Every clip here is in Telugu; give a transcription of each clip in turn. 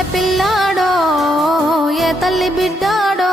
పల్లె పిల్లాడో ఏ తల్లి బిడ్డాడో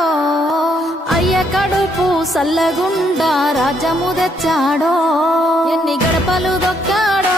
అయ్య కడుపు సల్లగుండా రాజ్యము తెచ్చాడో ఎన్ని గడపలు దొక్కాడో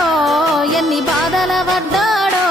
ఎన్ని బాధల పడ్డాడో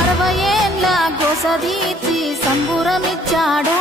అరవై ఏండ్ల గోసదీచి సంబురమిచ్చాడో.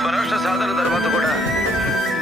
స్వరాష్ట్ర సాధన తర్వాత కూడా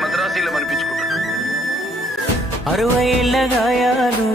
మద్రాసీలో అనిపించుకుంటున్నాను అరవై ఏళ్ళ గాయాలు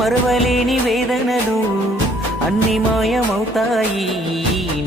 మరవలేని వేదనలు అన్ని మాయమవుతాయి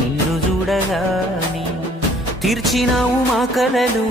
నిన్ను చూడగాని తీర్చినావు మా కలలు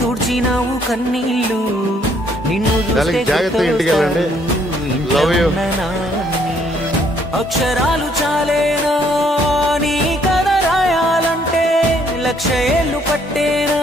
తుడిచినావు కన్నీళ్ళు నిన్ను. అక్షరాలు చాలేనా నీ కథ రాయాలంటే లక్ష ఏళ్ళు పట్టేనా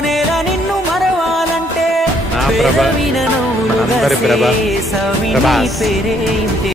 నేల నిన్ను మరవాలంటే ఆ ప్రభ. పేదవిన నవ్వులుగా మనందరి ప్రభ. చేసావి నీ ప్రభాస్. పేరే ఇంతే